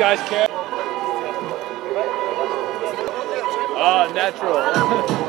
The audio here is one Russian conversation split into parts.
guys care? Ah, uh, natural.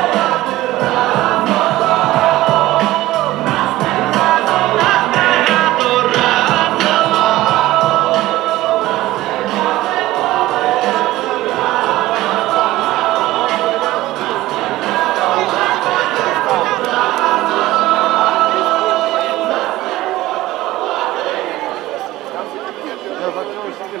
А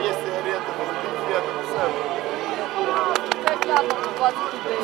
есть сигареты, может быть, ребята, все. Це яблуко 20 людей.